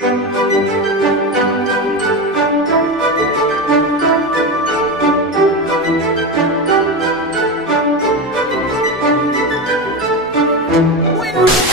Bueno,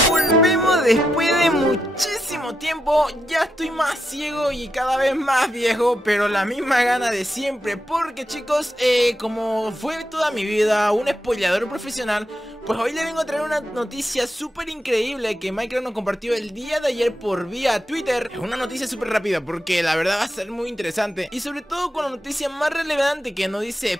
volvemos después de muchísimo tiempo Ya estoy más ciego y cada vez más viejo Pero la misma gana de siempre Porque chicos, eh, como fue toda mi vida un spoileador profesional pues hoy le vengo a traer una noticia súper increíble que Minecraft nos compartió el día de ayer por vía Twitter. Es una noticia súper rápida porque la verdad va a ser muy interesante Y sobre todo con la noticia más relevante que nos dice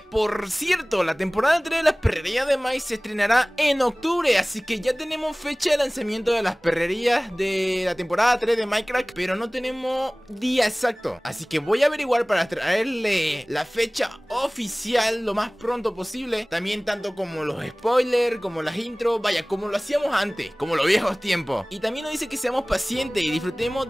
Por cierto, la temporada 3 de las perrerías de Mike se estrenará en octubre Así que ya tenemos fecha de lanzamiento de las perrerías de la temporada 3 de Minecraft Pero no tenemos día exacto Así que voy a averiguar para traerle la fecha oficial lo más pronto posible También tanto como los spoilers, como las intros, vaya, como lo hacíamos antes, como los viejos tiempos. Y también nos dice que seamos pacientes y disfrutemos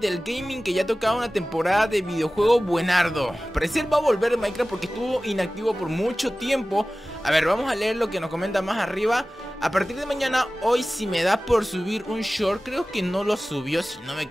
del gaming que ya tocaba una temporada de videojuego buenardo. Parecer va a volver Minecraft porque estuvo inactivo por mucho tiempo. A ver, vamos a leer lo que nos comenta más arriba. A partir de mañana, hoy si me da por subir un short, creo que no lo subió si no me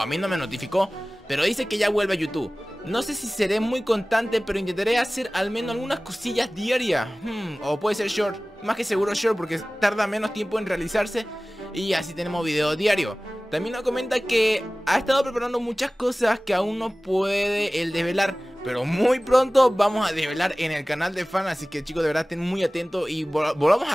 a mí no me notificó. Pero dice que ya vuelve a YouTube. No sé si seré muy constante Pero intentaré hacer al menos algunas cosillas diarias hmm, O puede ser short. Más que seguro short porque tarda menos tiempo en realizarse Y así tenemos video diario. También nos comenta que ha estado preparando muchas cosas Que aún no puede el desvelar pero muy pronto vamos a desvelar en el canal de fan Así que chicos de verdad estén muy atentos Y volvamos a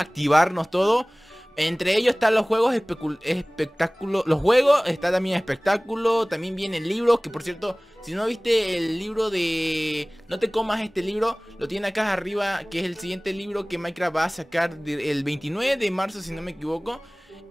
activarnos todo entre ellos están los juegos espectáculo, los juegos, está también espectáculo, también viene el libro, que por cierto, si no viste el libro de No te comas este libro, lo tiene acá arriba, que es el siguiente libro que Minecraft va a sacar el 29 de marzo, si no me equivoco.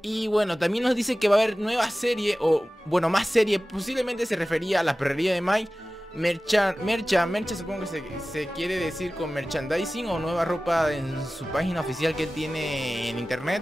Y bueno, también nos dice que va a haber nueva serie, o bueno, más serie, posiblemente se refería a la perrería de Mike. Mercha, mercha, mercha supongo que se, quiere decir con merchandising o nueva ropa en su página oficial que tiene en internet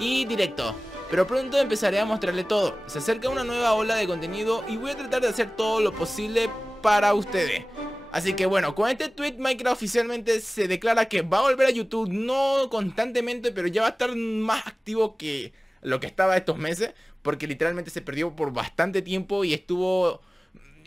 y directo. Pero pronto empezaré a mostrarle todo. Se acerca una nueva ola de contenido y voy a tratar de hacer todo lo posible para ustedes. Así que bueno, con este tweet Minecraft oficialmente se declara que va a volver a YouTube, no constantemente, pero ya va a estar más activo que lo que estaba estos meses, porque literalmente se perdió por bastante tiempo y estuvo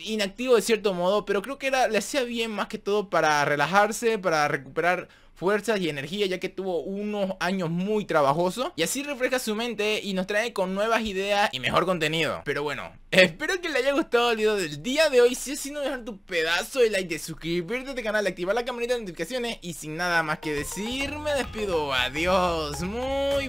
inactivo de cierto modo, pero creo que era, le hacía bien más que todo para relajarse, para recuperar fuerzas y energía ya que tuvo unos años muy trabajosos y así refleja su mente y nos trae con nuevas ideas y mejor contenido. Pero bueno, espero que le haya gustado el video del día de hoy. Si así no dejar tu pedazo de like, de suscribirte a este canal, activar la campanita de notificaciones y sin nada más que decir me despido. Adiós, muy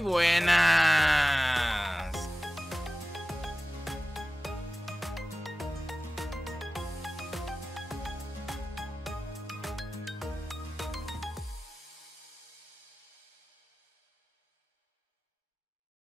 buenas.